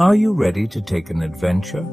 Are you ready to take an adventure?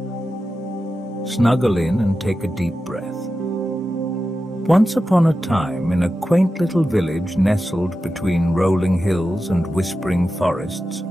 Snuggle in and take a deep breath. Once upon a time, in a quaint little village nestled between rolling hills and whispering forests,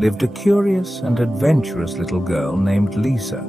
lived a curious and adventurous little girl named Lisa.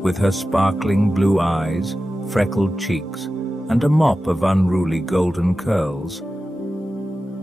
With her sparkling blue eyes, freckled cheeks, and a mop of unruly golden curls,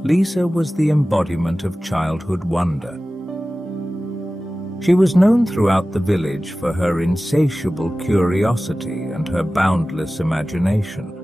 Lisa was the embodiment of childhood wonder. She was known throughout the village for her insatiable curiosity and her boundless imagination.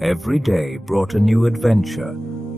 Every day brought a new adventure,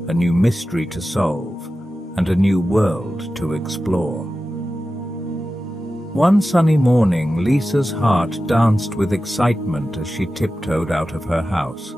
a new mystery to solve, and a new world to explore. One sunny morning, Lisa's heart danced with excitement as she tiptoed out of her house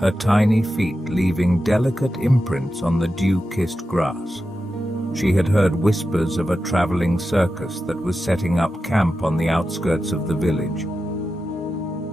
her tiny feet leaving delicate imprints on the dew-kissed grass. She had heard whispers of a traveling circus that was setting up camp on the outskirts of the village.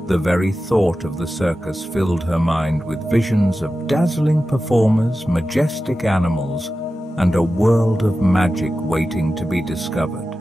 The very thought of the circus filled her mind with visions of dazzling performers, majestic animals, and a world of magic waiting to be discovered.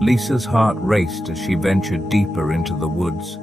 Lisa's heart raced as she ventured deeper into the woods,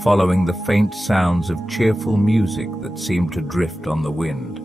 following the faint sounds of cheerful music that seemed to drift on the wind.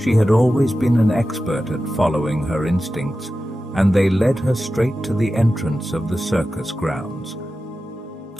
She had always been an expert at following her instincts, and they led her straight to the entrance of the circus grounds.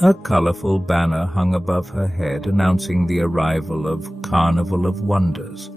A colorful banner hung above her head announcing the arrival of Carnival of Wonders.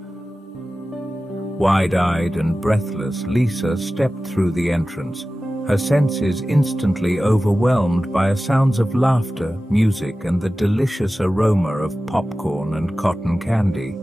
Wide-eyed and breathless, Lisa stepped through the entrance, her senses instantly overwhelmed by sounds of laughter, music, and the delicious aroma of popcorn and cotton candy.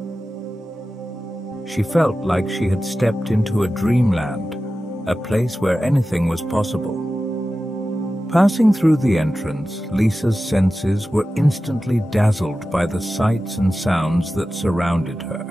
She felt like she had stepped into a dreamland, a place where anything was possible. Passing through the entrance, Lisa's senses were instantly dazzled by the sights and sounds that surrounded her.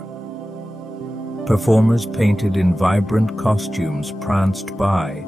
Performers painted in vibrant costumes pranced by,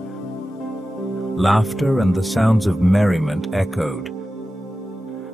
laughter and the sounds of merriment echoed,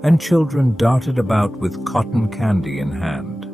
and children darted about with cotton candy in hand.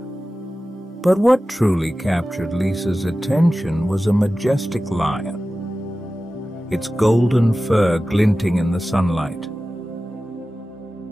But what truly captured Lisa's attention was a majestic lion, its golden fur glinting in the sunlight.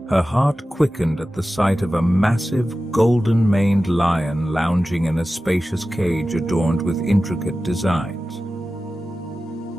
Her heart quickened at the sight of a massive, golden-maned lion lounging in a spacious cage adorned with intricate designs.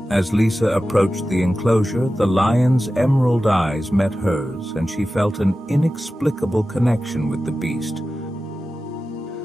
As Lisa approached the enclosure, the lion's emerald eyes met hers, and she felt an inexplicable connection with the beast,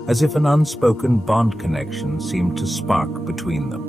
as if an unspoken bond connection seemed to spark between them.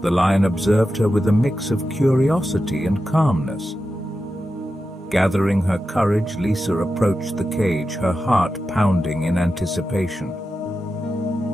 The lion observed her with a mix of curiosity and calmness. Gathering her courage, Lisa approached the cage, her heart pounding in anticipation.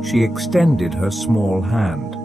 She extended her small hand,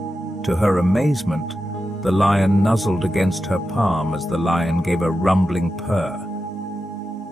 to her amazement, the lion nuzzled against her palm as the lion gave a rumbling purr,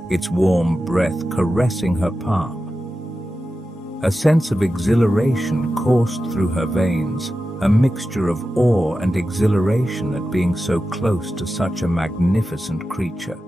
its warm breath caressing her palm. A sense of exhilaration coursed through her veins, a mixture of awe and exhilaration at being so close to such a magnificent creature.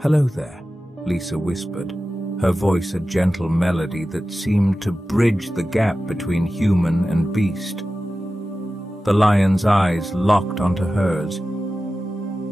Hello there, Lisa whispered, her voice a gentle melody that seemed to bridge the gap between human and beast the lion's eyes locked onto hers,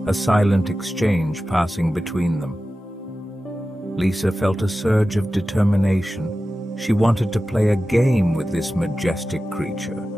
a silent exchange passing between them. Lisa felt a surge of determination. She wanted to play a game with this majestic creature.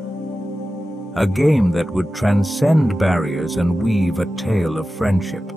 A game that would transcend barriers and weave a tale of friendship.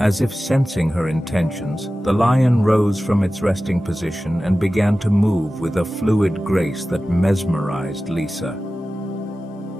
As if sensing her intentions, the lion rose from its resting position and began to move with a fluid grace that mesmerized Lisa.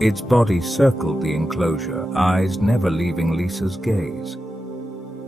Its body circled the enclosure, eyes never leaving Lisa's gaze.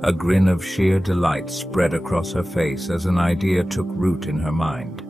A grin of sheer delight spread across her face as an idea took root in her mind.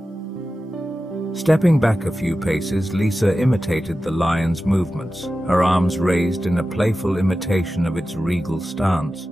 Stepping back a few paces, Lisa imitated the lion's movements, her arms raised in a playful imitation of its regal stance.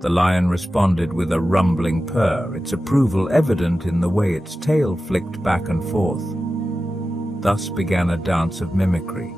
The lion responded with a rumbling purr, its approval evident in the way its tail flicked back and forth. Thus began a dance of mimicry.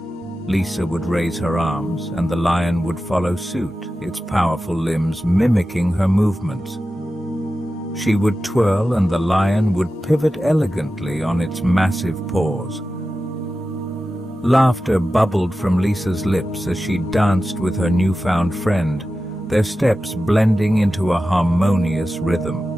Lisa would raise her arms, and the lion would follow suit, its powerful limbs mimicking her movements. She would twirl and the lion would pivot elegantly on its massive paws. Laughter bubbled from Lisa's lips as she danced with her newfound friend, their steps blending into a harmonious rhythm.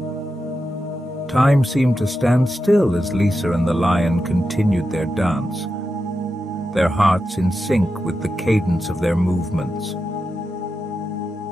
Time seemed to stand still as Lisa and the lion continued their dance, their hearts in sync with the cadence of their movements.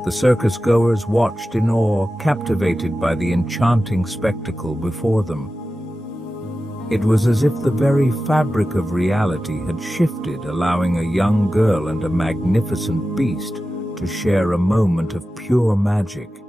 The circus goers watched in awe, captivated by the enchanting spectacle before them. It was as if the very fabric of reality had shifted, allowing a young girl and a magnificent beast to share a moment of pure magic.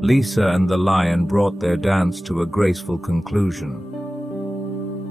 Lisa and the lion brought their dance to a graceful conclusion.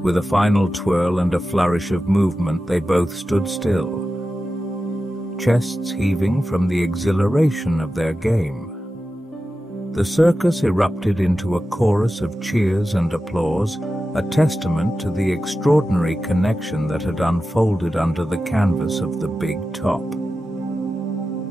With a final twirl and a flourish of movement, they both stood still, chests heaving from the exhilaration of their game. The circus erupted into a chorus of cheers and applause, a testament to the extraordinary connection that had unfolded under the canvas of the big top.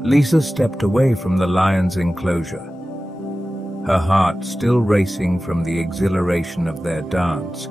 Lisa stepped away from the lion's enclosure, her heart still racing from the exhilaration of their dance.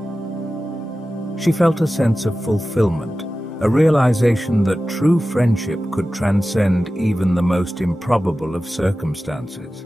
She felt a sense of fulfillment, a realization that true friendship could transcend even the most improbable of circumstances.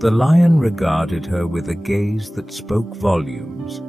The lion regarded her with a gaze that spoke volumes,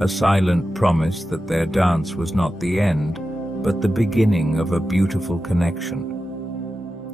a silent promise that their dance was not the end, but the beginning of a beautiful connection.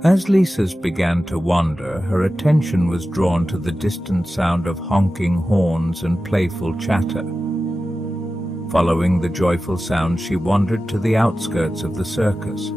As Lisa's began to wander, her attention was drawn to the distant sound of honking horns and playful chatter. Following the joyful sound, she wandered to the outskirts of the circus.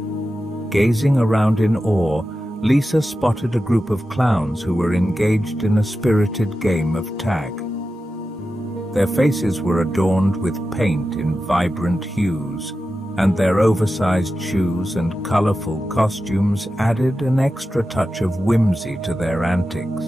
Gazing around in awe, Lisa spotted a group of clowns who were engaged in a spirited game of tag. Their faces were adorned with paint in vibrant hues, and their oversized shoes and colorful costumes added an extra touch of whimsy to their antics.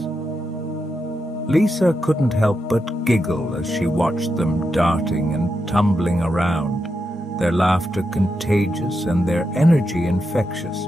Lisa couldn't help but giggle as she watched them darting and tumbling around, their laughter contagious and their energy infectious.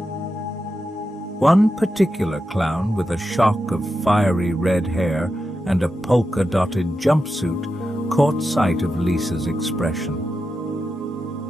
One particular clown with a shock of fiery red hair and a polka-dotted jumpsuit caught sight of Lisa's expression.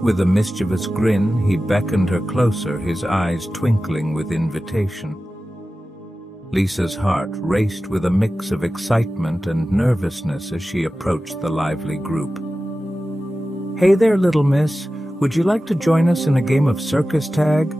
With a mischievous grin, he beckoned her closer, his eyes twinkling with invitation. Lisa's heart raced with a mix of excitement and nervousness as she approached the lively group. Hey there, little miss. Would you like to join us in a game of circus tag?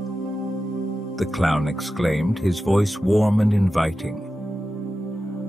The clown exclaimed, his voice warm and inviting.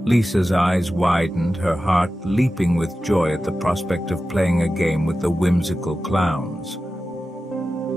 Lisa's eyes widened, her heart leaping with joy at the prospect of playing a game with the whimsical clowns.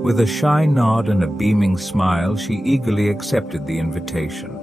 With a shy nod and a beaming smile, she eagerly accepted the invitation.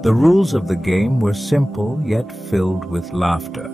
The rules of the game were simple yet filled with laughter.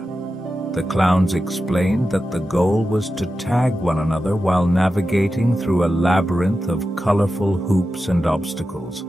The clowns explained that the goal was to tag one another while navigating through a labyrinth of colorful hoops and obstacles.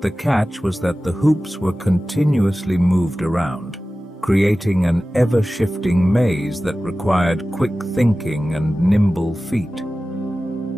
The catch was that the hoops were continuously moved around, creating an ever-shifting maze that required quick thinking and nimble feet.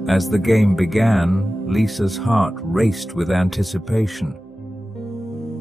As the game began, Lisa's heart raced with anticipation.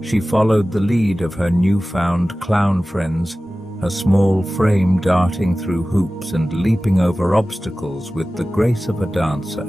She followed the lead of her newfound clown friends, her small frame darting through hoops and leaping over obstacles with the grace of a dancer.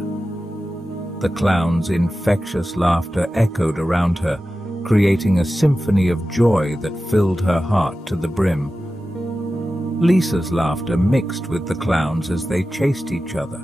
The clown's infectious laughter echoed around her, creating a symphony of joy that filled her heart to the brim. Lisa's laughter mixed with the clowns as they chased each other,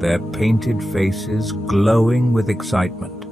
their painted faces glowing with excitement.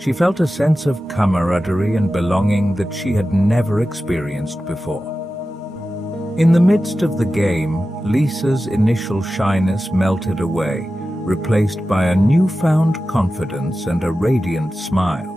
She felt a sense of camaraderie and belonging that she had never experienced before. In the midst of the game, Lisa's initial shyness melted away, replaced by a newfound confidence and a radiant smile.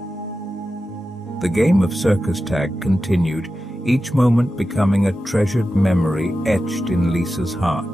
The game of circus tag continued, each moment becoming a treasured memory etched in Lisa's heart.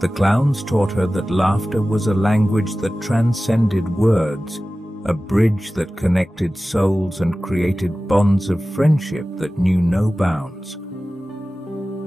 The clowns taught her that laughter was a language that transcended words a bridge that connected souls and created bonds of friendship that knew no bounds.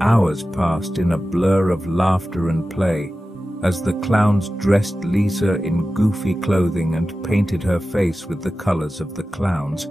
Hours passed in a blur of laughter and play as the clowns dressed Lisa in goofy clothing and painted her face with the colors of the clowns.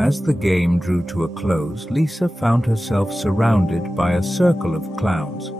As the game drew to a close, Lisa found herself surrounded by a circle of clowns,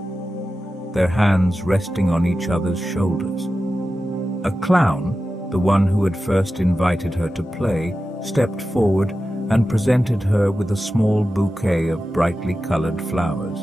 their hands resting on each other's shoulders. A clown, the one who had first invited her to play, stepped forward and presented her with a small bouquet of brightly colored flowers.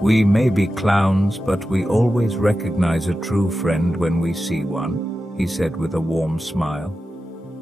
We may be clowns, but we always recognize a true friend when we see one, he said with a warm smile.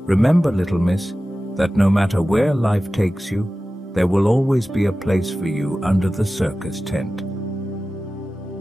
Remember, little miss, that no matter where life takes you, there will always be a place for you under the circus tent.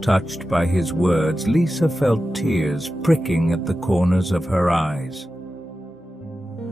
Touched by his words, Lisa felt tears pricking at the corners of her eyes.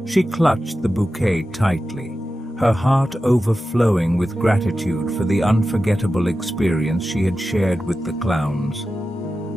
She clutched the bouquet tightly, her heart overflowing with gratitude for the unforgettable experience she had shared with the clowns.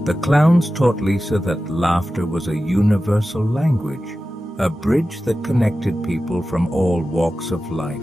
The clowns taught Lisa that laughter was a universal language, a bridge that connected people from all walks of life.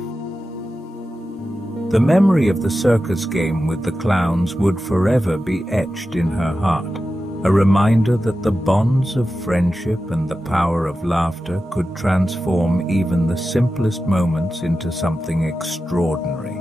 The memory of the circus game with the clowns would forever be etched in her heart, a reminder that the bonds of friendship and the power of laughter could transform even the simplest moments into something extraordinary.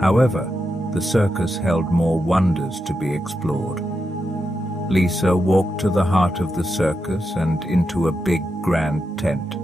However, the circus held more wonders to be explored. Lisa walked to the heart of the circus and into a big grand tent.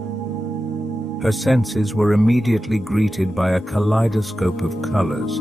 Her senses were immediately greeted by a kaleidoscope of colors,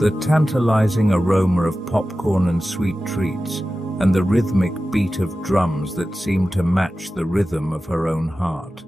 the tantalizing aroma of popcorn and sweet treats, and the rhythmic beat of drums that seemed to match the rhythm of her own heart.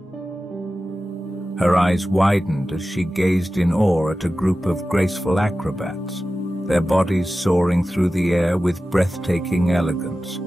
Her eyes widened as she gazed in awe at a group of graceful acrobats, their bodies soaring through the air with breathtaking elegance.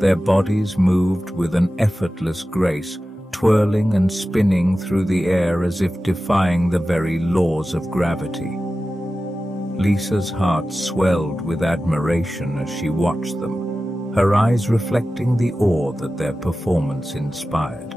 Their bodies moved with an effortless grace, twirling and spinning through the air as if defying the very laws of gravity. Lisa's heart swelled with admiration as she watched them, her eyes reflecting the awe that their performance inspired.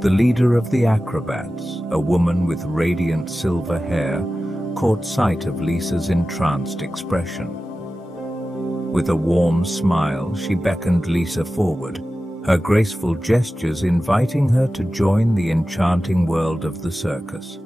The leader of the acrobats, a woman with radiant silver hair, caught sight of Lisa's entranced expression. With a warm smile, she beckoned Lisa forward, her graceful gestures inviting her to join the enchanting world of the circus.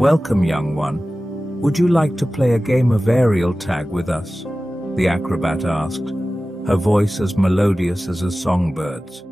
Welcome, young one. Would you like to play a game of aerial tag with us? The acrobat asked, her voice as melodious as a songbird's.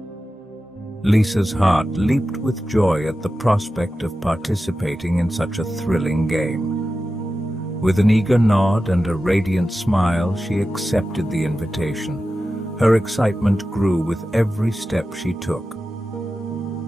Lisa's heart leaped with joy at the prospect of participating in such a thrilling game. With an eager nod and a radiant smile, she accepted the invitation. Her excitement grew with every step she took.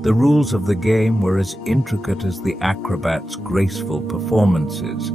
The rules of the game were as intricate as the acrobat's graceful performances.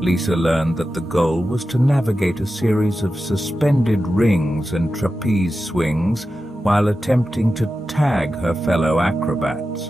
Lisa learned that the goal was to navigate a series of suspended rings and trapeze swings while attempting to tag her fellow acrobats.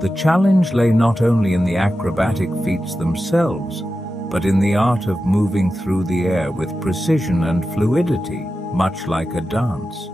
The challenge lay not only in the acrobatic feats themselves, but in the art of moving through the air with precision and fluidity, much like a dance.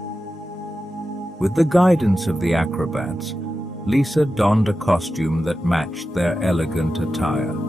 With the guidance of the acrobats, Lisa donned a costume that matched their elegant attire.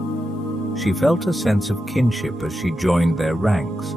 She felt a sense of kinship as she joined their ranks,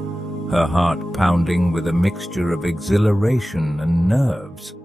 her heart pounding with a mixture of exhilaration and nerves.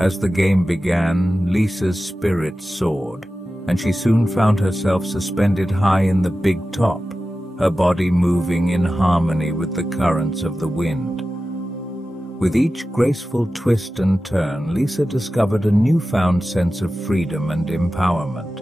As the game began, Lisa's spirit soared, and she soon found herself suspended high in the big top, her body moving in harmony with the currents of the wind. With each graceful twist and turn, Lisa discovered a newfound sense of freedom and empowerment.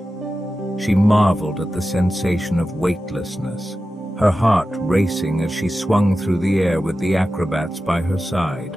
She marveled at the sensation of weightlessness, her heart racing as she swung through the air with the acrobats by her side.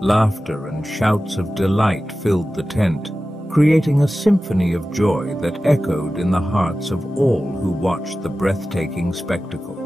Laughter and shouts of delight filled the tent, creating a symphony of joy that echoed in the hearts of all who watched the breathtaking spectacle.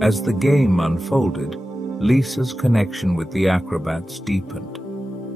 As the game unfolded, Lisa's connection with the acrobats deepened.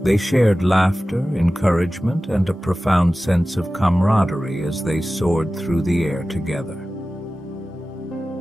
They shared laughter, encouragement, and a profound sense of camaraderie as they soared through the air together.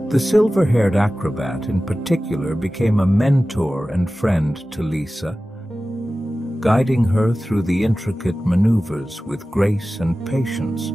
The silver-haired acrobat in particular became a mentor and friend to Lisa, guiding her through the intricate maneuvers with grace and patience.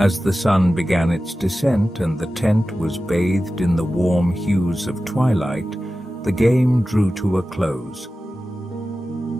As the sun began its descent and the tent was bathed in the warm hues of twilight, the game drew to a close.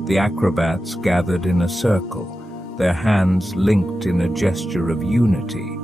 The acrobats gathered in a circle, their hands linked in a gesture of unity.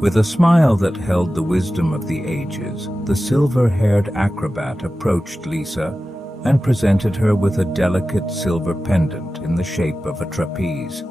With a smile that held the wisdom of the ages, the silver-haired acrobat approached Lisa and presented her with a delicate silver pendant in the shape of a trapeze.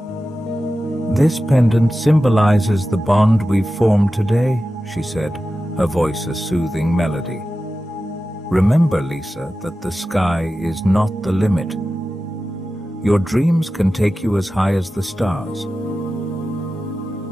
This pendant symbolizes the bond we've formed today, she said, her voice a soothing melody. Remember, Lisa, that the sky is not the limit. Your dreams can take you as high as the stars.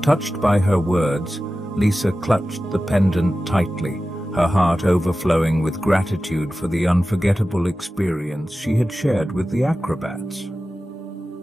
Touched by her words, Lisa clutched the pendant tightly, her heart overflowing with gratitude for the unforgettable experience she had shared with the acrobats.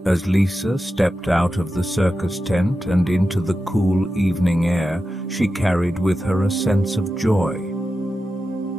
As Lisa stepped out of the circus tent and into the cool evening air, she carried with her a sense of joy.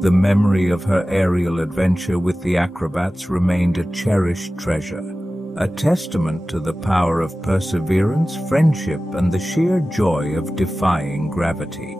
The memory of her aerial adventure with the acrobats remained a cherished treasure, a testament to the power of perseverance, friendship, and the sheer joy of defying gravity.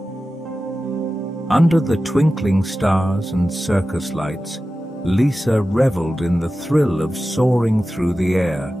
Under the twinkling stars and circus lights, Lisa reveled in the thrill of soaring through the air,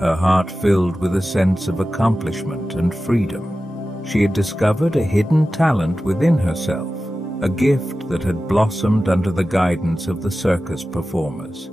her heart filled with a sense of accomplishment and freedom. She had discovered a hidden talent within herself, a gift that had blossomed under the guidance of the circus performers.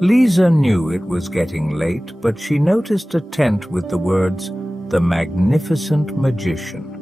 Lisa knew it was getting late, but she noticed a tent with the words, The Magnificent Magician.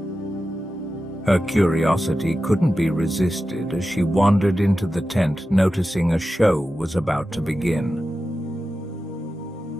Her curiosity couldn't be resisted as she wandered into the tent noticing a show was about to begin.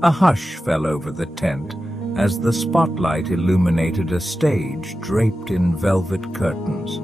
A hush fell over the tent as the spotlight illuminated a stage draped in velvet curtains.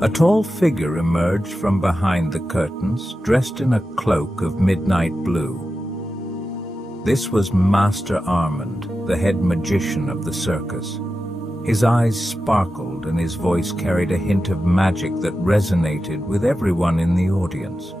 A tall figure emerged from behind the curtains, dressed in a cloak of midnight blue. This was Master Armand, the head magician of the circus. His eyes sparkled and his voice carried a hint of magic that resonated with everyone in the audience.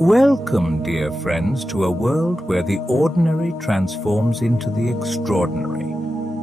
Welcome, dear friends, to a world where the ordinary transforms into the extraordinary,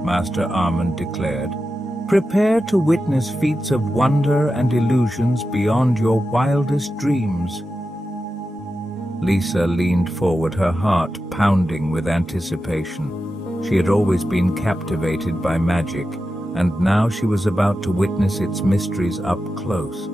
Master Armand declared, Prepare to witness feats of wonder and illusions beyond your wildest dreams. Lisa leaned forward, her heart pounding with anticipation. She had always been captivated by magic, and now she was about to witness its mysteries up close.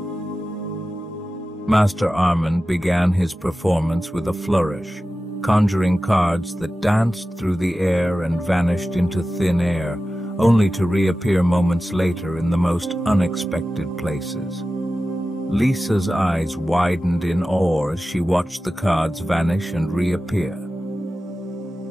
Master Armand began his performance with a flourish, conjuring cards that danced through the air and vanished into thin air, only to reappear moments later in the most unexpected places. Lisa's eyes widened in awe as she watched the cards vanish and reappear,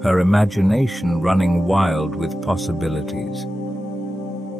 her imagination running wild with possibilities.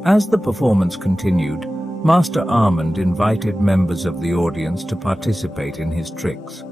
As the performance continued, Master Armand invited members of the audience to participate in his tricks.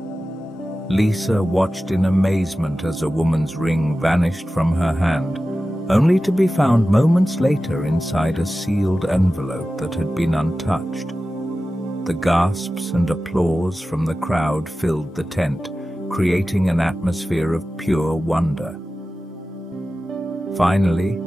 Lisa watched in amazement as a woman's ring vanished from her hand, only to be found moments later inside a sealed envelope that had been untouched. The gasps and applause from the crowd filled the tent, creating an atmosphere of pure wonder. Finally,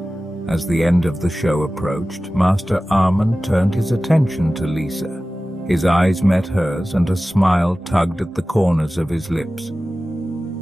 as the end of the show approached, Master Armand turned his attention to Lisa. His eyes met hers and a smile tugged at the corners of his lips.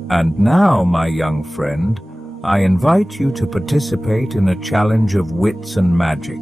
And now, my young friend, I invite you to participate in a challenge of wits and magic,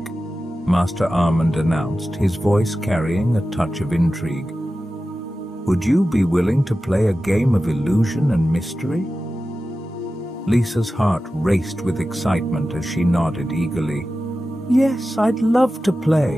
Master Armand announced, his voice carrying a touch of intrigue. Would you be willing to play a game of illusion and mystery? Lisa's heart raced with excitement as she nodded eagerly. Yes, I'd love to play.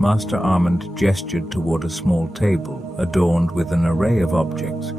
Master Armand gestured toward a small table adorned with an array of objects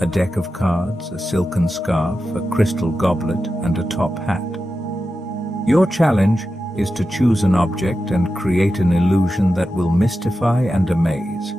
a deck of cards, a silken scarf, a crystal goblet, and a top hat. Your challenge is to choose an object and create an illusion that will mystify and amaze.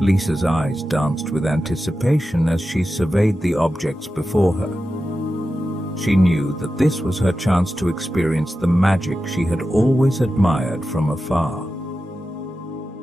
Lisa's eyes danced with anticipation as she surveyed the objects before her. She knew that this was her chance to experience the magic she had always admired from afar.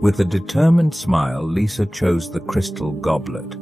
With a determined smile, Lisa chose the crystal goblet.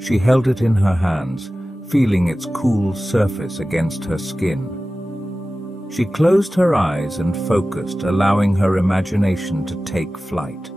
She held it in her hands, feeling its cool surface against her skin. She closed her eyes and focused, allowing her imagination to take flight.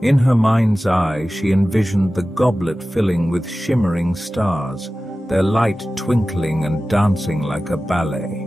In her mind's eye, she envisioned the goblet filling with shimmering stars, their light twinkling and dancing like a ballet.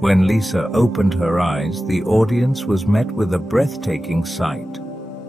When Lisa opened her eyes, the audience was met with a breathtaking sight.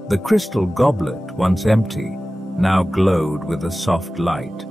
The crystal goblet, once empty, now glowed with a soft light.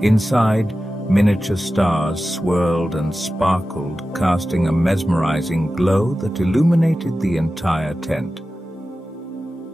Inside, miniature stars swirled and sparkled, casting a mesmerizing glow that illuminated the entire tent.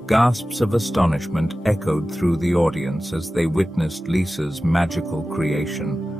Gasps of astonishment echoed through the audience as they witnessed Lisa's magical creation.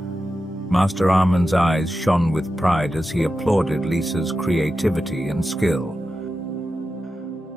Master Armand's eyes shone with pride as he applauded Lisa's creativity and skill.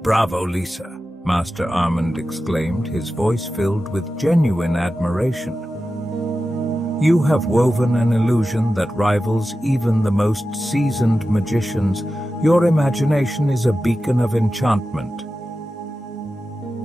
Bravo, Lisa, Master Armand exclaimed, his voice filled with genuine admiration. You have woven an illusion that rivals even the most seasoned magicians. Your imagination is a beacon of enchantment.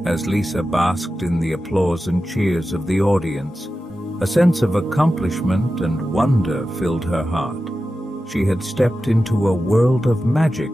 As Lisa basked in the applause and cheers of the audience, a sense of accomplishment and wonder filled her heart. She had stepped into a world of magic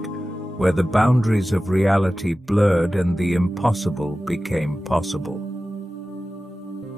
where the boundaries of reality blurred and the impossible became possible.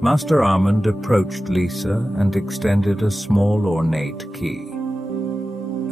Master Armand approached Lisa and extended a small ornate key.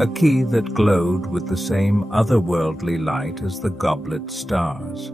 A key that glowed with the same otherworldly light as the goblet stars.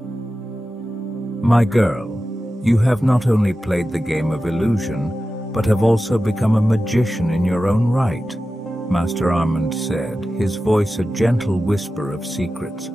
My girl, you have not only played the game of illusion, but have also become a magician in your own right, Master Armand said, his voice a gentle whisper of secrets.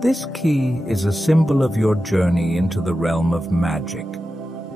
This key is a symbol of your journey into the realm of magic.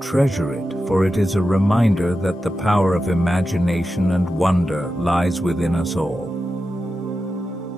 Treasure it, for it is a reminder that the power of imagination and wonder lies within us all.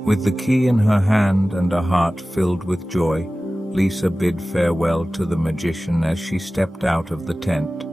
With the key in her hand and a heart filled with joy, Lisa bid farewell to the magician as she stepped out of the tent.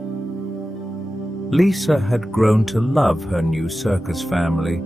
Lisa had grown to love her new circus family,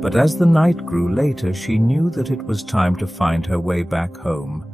but as the night grew later, she knew that it was time to find her way back home.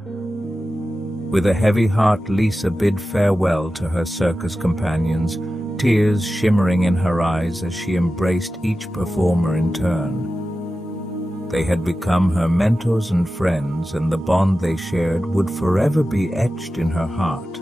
With a heavy heart, Lisa bid farewell to her circus companions, tears shimmering in her eyes as she embraced each performer in turn. They had become her mentors and friends, and the bond they shared would forever be etched in her heart.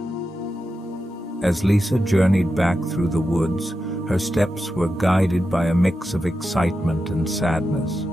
As Lisa journeyed back through the woods, her steps were guided by a mix of excitement and sadness.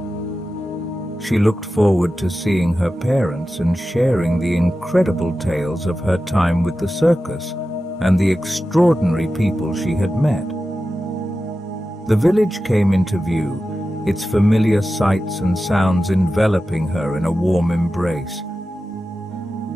She looked forward to seeing her parents and sharing the incredible tales of her time with the circus and the extraordinary people she had met. The village came into view, its familiar sights and sounds enveloping her in a warm embrace.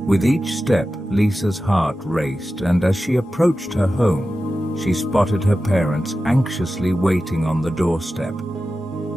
With each step, Lisa's heart raced, and as she approached her home, she spotted her parents anxiously waiting on the doorstep.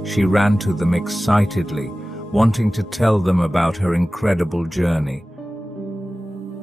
She ran to them excitedly, wanting to tell them about her incredible journey.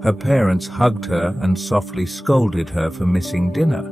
Her parents hugged her and softly scolded her for missing dinner,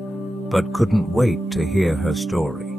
but couldn't wait to hear her story.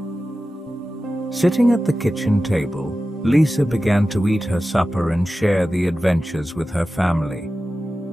Sitting at the kitchen table, Lisa began to eat her supper and share the adventures with her family.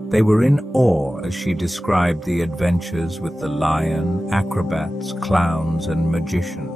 They were in awe as she described the adventures with the lion, acrobats, clowns, and magician.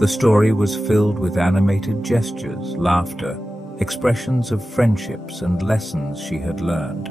The story was filled with animated gestures, laughter, expressions of friendships and lessons she had learned.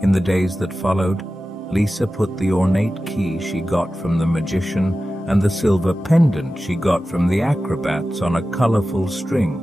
In the days that followed, Lisa put the ornate key she got from the magician and the silver pendant she got from the acrobats on a colorful string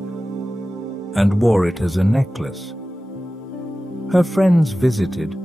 and wore it as a necklace. Her friends visited,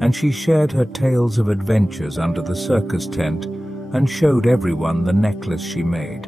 and she shared her tales of adventures under the circus tent and showed everyone the necklace she made.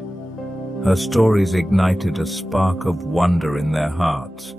Her stories ignited a spark of wonder in their hearts.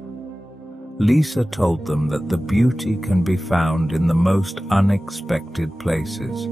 Lisa told them that the beauty can be found in the most unexpected places.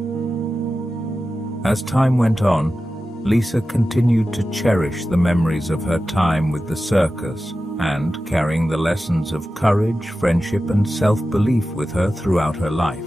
As time went on, Lisa continued to cherish the memories of her time with the circus and carrying the lessons of courage, friendship and self-belief with her throughout her life.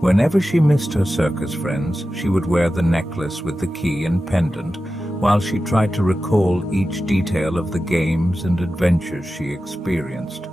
Whenever she missed her circus friends, she would wear the necklace with the key and pendant while she tried to recall each detail of the games and adventures she experienced.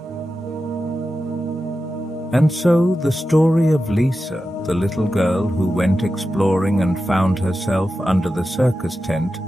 And so the story of Lisa, the little girl who went exploring and found herself under the circus tent,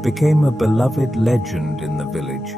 became a beloved legend in the village,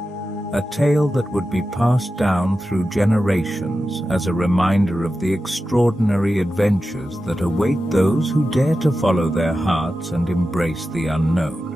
a tale that would be passed down through generations as a reminder of the extraordinary adventures that await those who dare to follow their hearts and embrace the unknown.